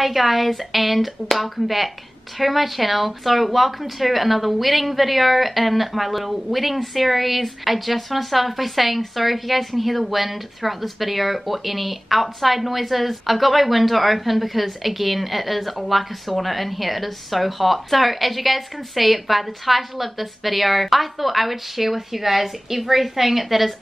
Hi guys and welcome back to my channel. So welcome to another wedding video in my little wedding series. I just want to start off by saying sorry if you guys can hear the wind throughout this video or any outside noises. I've got my window open because again it is like a sauna in here. It is so hot. So as you guys can see by the title of this video i thought i would share with you guys everything that is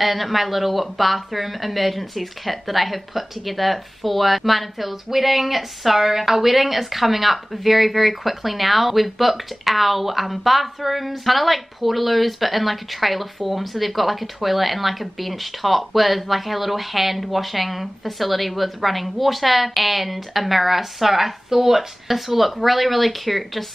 in my little bathroom emergencies kit that i have put together for mine and phil's wedding. So our wedding is coming up very very quickly quickly now. We've booked our um, bathrooms, kind of like portaloos but in like a trailer form. So they've got like a toilet and like a bench top with like a little hand washing facility with running water and a mirror. So I thought this will look really really cute just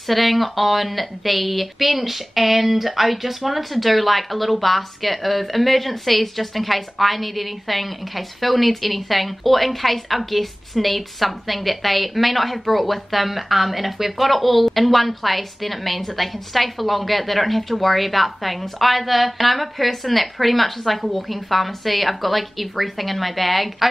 sitting on the bench and I just wanted to do like a little basket of emergencies just in case I need anything, in case Phil needs anything or in case our guests need something that they may not have brought with them um, and if we've got it all in one place then it means that they can stay for longer. They don't have to worry about things either. And I'm a person that pretty much is like a walking pharmacy. I've got like everything in my bag. I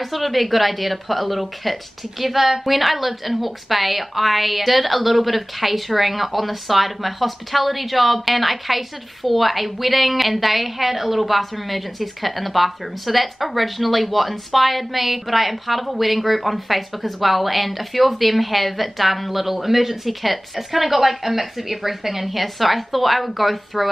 just thought it'd be a good idea to put a little kit together. When I lived in Hawke's Bay I did a little bit of catering on the side of my hospitality job and I catered for a wedding and they had a little bathroom emergencies kit in the bathroom. So that's originally what inspired me but I am part of a wedding group on Facebook as well and a few of them have done little emergency kits it's kind of got like a mix of everything in here so I thought I would go through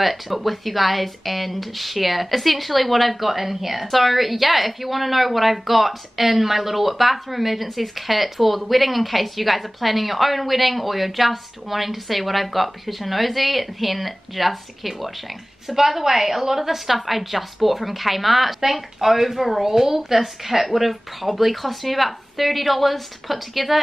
it with you guys and share essentially what I've got in here. So yeah if you want to know what I've got in my little bathroom emergencies kit for the wedding in case you guys are planning your own wedding or you're just wanting to see what I've got because you're nosy then just keep watching. So by the way, a lot of the stuff I just bought from Kmart, I think overall this kit would have probably cost me about $30 to put together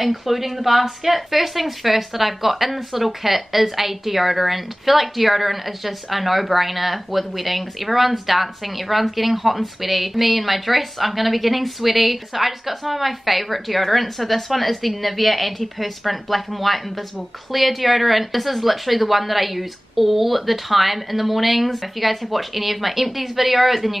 including the basket. First things first that I've got in this little kit is a deodorant. I feel like deodorant is just a no-brainer with weddings. Everyone's dancing, everyone's getting hot and sweaty. Me in my dress, I'm going to be getting sweaty. So I just got some of my favorite deodorant. So this one is the Nivea Antiperspirant Black and White Invisible Clear Deodorant. This is literally the one that I use all the time in the mornings. If you guys have watched any of my empties video, then you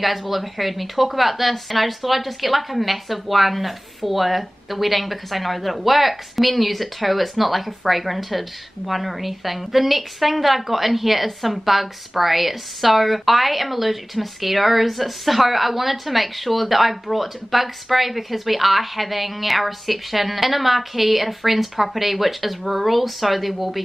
guys will have heard me talk about this. And I just thought I'd just get like a massive one for the wedding because I know that it works. Men use it too, it's not like a fragranted one or anything. The next thing that I've got in here is some bug spray. So I am allergic to mosquitoes so I wanted to make sure that I brought bug spray because we are having our reception in a marquee at a friend's property which is rural so there will be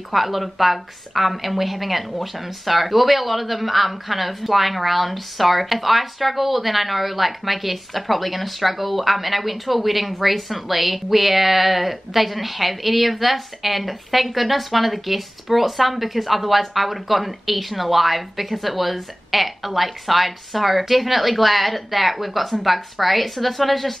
quite a lot of bugs um, and we're having it in autumn. So there will be a lot of them um, kind of flying around. So if I struggle then I know like my guests are probably going to struggle. Um, and I went to a wedding recently where they didn't have any of this. And thank goodness one of the guests brought some because otherwise I would have gotten eaten alive because it was at a lakeside so definitely glad that we've got some bug spray so this one is just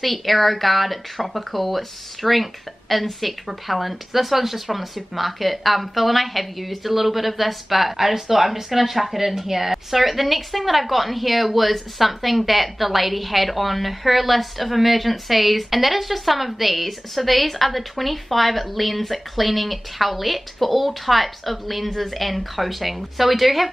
the aerogard tropical strength insect repellent. So this one's just from the supermarket. Um, Phil and I have used a little bit of this, but I just thought I'm just to chuck it in here. So the next thing that I've gotten here was something that the lady had on her list of emergencies, and that is just some of these. So these are the 25 lens cleaning towelette for all types of lenses and coatings. So we do have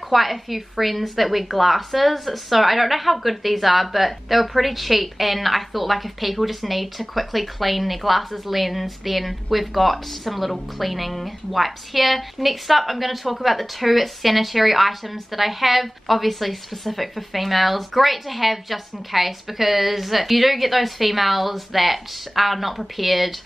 quite a few friends that wear glasses, so I don't know how good these are, but they were pretty cheap, and I thought like if people just need to quickly clean their glasses lens, then we've got some little cleaning wipes here. Next up, I'm going to talk about the two sanitary items that I have, obviously specific for females. Great to have just in case because you do get those females that are not prepared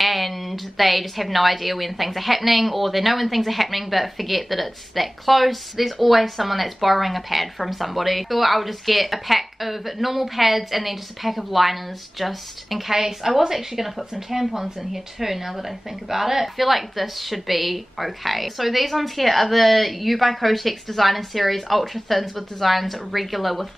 and they just have no idea when things are happening or they know when things are happening but forget that it's that close. There's always someone that's borrowing a pad from somebody. So I would just get a pack of normal pads and then just a pack of liners just in case. I was actually going to put some tampons in here too now that I think about it. I feel like this should be okay. So these ones here are the U by Kotex Designer Series Ultra Thins with designs regular with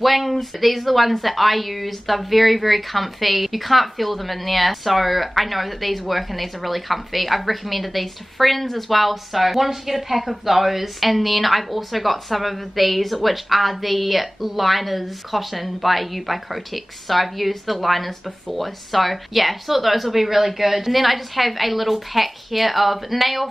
wings. These are the ones that I use. They're very, very comfy. You can't feel them in there. So I know that these work and these are really comfy. I've recommended these to friends as well. So I wanted to get a pack of those. And then I've also got some of these which are the liners cotton by U by Kotex. So I've used the liners before. So yeah, I thought those will be really good. And then I just have a little pack here of nail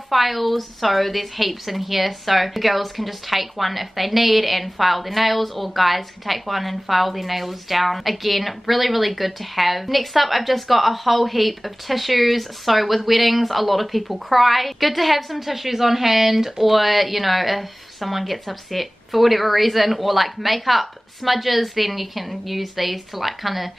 files. So there's heaps in here. So the girls can just take one if they need and file their nails or guys can take one and file their nails down. Again, really, really good to have. Next up, I've just got a whole heap of tissues. So with weddings, a lot of people cry. Good to have some tissues on hand or, you know, if someone gets upset for whatever reason or like makeup smudges then you can use these to like kind of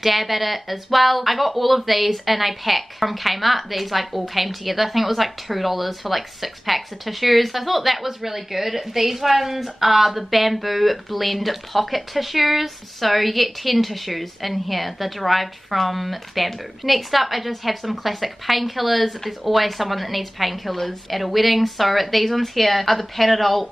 dab at it as well. I got all of these in a pack from kmart. These like all came together. I think it was like two dollars for like six packs of tissues. I thought that was really good. These ones are the bamboo blend pocket tissues. So you get 10 tissues in here they're derived from bamboo. Next up i just have some classic painkillers. There's always someone that needs painkillers at a wedding. So these ones here are the panadol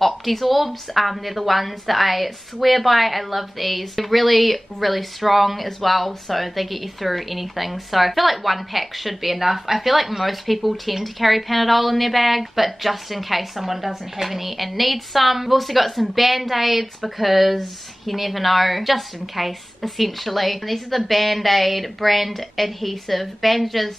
optizorbs um, they're the ones that i swear by i love these. They're really, really strong as well, so they get you through anything. So I feel like one pack should be enough. I feel like most people tend to carry Panadol in their bag, but just in case someone doesn't have any and needs some. I've also got some Band-Aids because you never know, just in case, essentially. And these are the Band-Aid brand adhesive bandages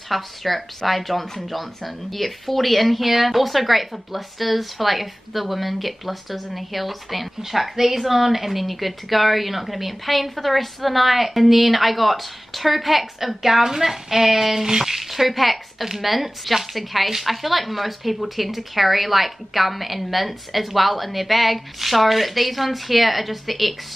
tough strips by Johnson Johnson. You get 40 in here. Also great for blisters, for like if the women get blisters in their heels, then you can chuck these on and then you're good to go. You're not going to be in pain for the rest of the night. And then I got two packs of gum and two packs of mints just in case. I feel like most people tend to carry like gum and mints as well in their bag. So these ones here are just the extra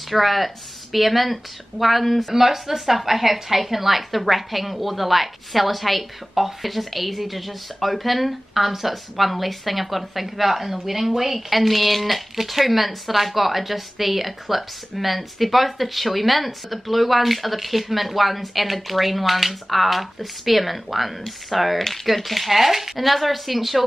stress spearmint ones. Most of the stuff I have taken like the wrapping or the like sellotape off. It's just easy to just open. Um, so it's one less thing I've got to think about in the wedding week. And then the two mints that I've got are just the Eclipse mints. They're both the chewy mints. The blue ones are the peppermint ones and the green ones are the spearmint ones. So good to have. Another essential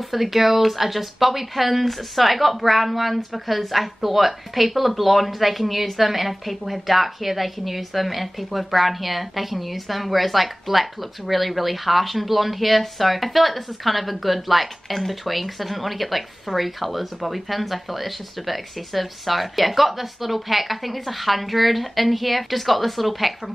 for the girls are just bobby pins. So I got brown ones because I thought if people are blonde they can use them and if people have dark dark hair they can use them. And if people have brown hair they can use them. Whereas like black looks really really harsh in blonde hair. So I feel like this is kind of a good like in between because I didn't want to get like three colors of bobby pins. I feel like it's just a bit excessive. So yeah got this little pack. I think there's a hundred in here. Just got this little pack from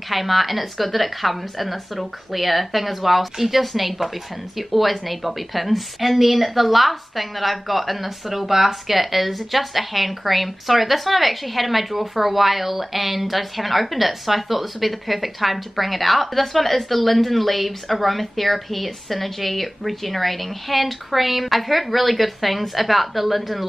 Kmart and it's good that it comes in this little clear thing as well. You just need bobby pins. You always need bobby pins. And then the last thing that I've got in this little basket is just a hand cream. So this one I've actually had in my drawer for a while and and I just haven't opened it so I thought this would be the perfect time to bring it out. This one is the Linden Leaves Aromatherapy Synergy Regenerating Hand Cream. I've heard really good things about the Linden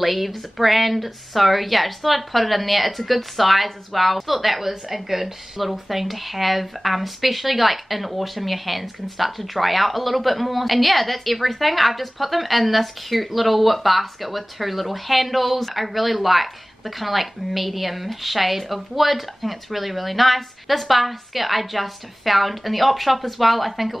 Leaves brand so yeah I just thought I'd put it in there. It's a good size as well. I thought that was a good little thing to have um, especially like in autumn your hands can start to dry out a little bit more and yeah that's everything. I've just put them in this cute little basket with two little handles. I really like the kind of like medium shade of wood. I think it's really, really nice. This basket I just found in the op shop as well. I think it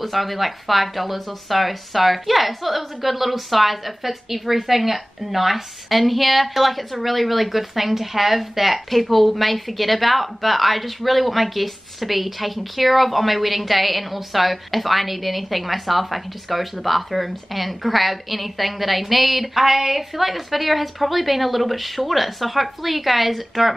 was only like $5 or so. So yeah, I thought it was a good little size. It fits everything nice in here. I feel like it's a really, really good thing to have that people may forget about. But I just really want my guests to be taken care of on my wedding day. And also if I need anything myself, I can just go to the bathrooms and grab anything that I need. I feel like this video has probably been a little bit shorter. So hope hopefully you guys don't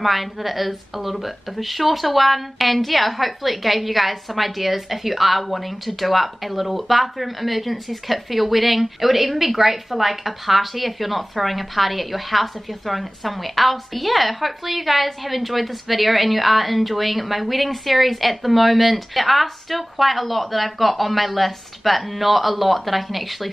mind that it is a little bit of a shorter one. And yeah hopefully it gave you guys some ideas if you are wanting to do up a little bathroom emergencies kit for your wedding. It would even be great for like a party if you're not throwing a party at your house if you're throwing it somewhere else. Yeah hopefully you guys have enjoyed this video and you are enjoying my wedding series at the moment. There are still quite a lot that I've got on my list but not a lot that I can actually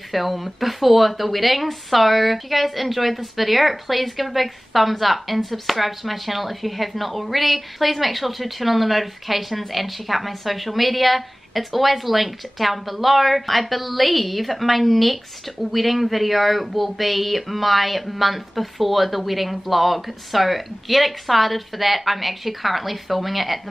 film before the wedding. So if you guys enjoyed this video please give a big thumbs up and subscribe to my channel if you have not already. Please make sure to turn on the notifications and check out my social media. It's always linked down below. I believe my next wedding video will be my month before the wedding vlog. So get excited for that. I'm actually currently filming it at the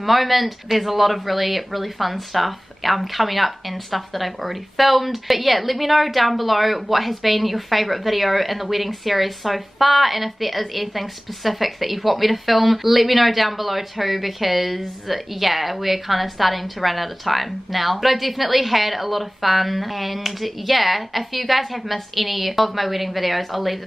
moment. There's a lot of really, really fun stuff um, coming up and stuff that I've already filmed. But yeah, let me know down below what has been your favourite video in the wedding series so far and if there is anything specific that you want me to film, let me know down below too because yeah, we're kind of starting to run out of time now. But I definitely had a lot of fun and yeah, if you guys have missed any of my wedding videos, I'll leave the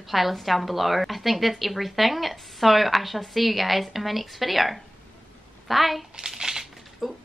playlist down below. I think that's everything, so I shall see you guys in my next video. Bye. Ooh,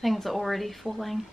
things are already falling.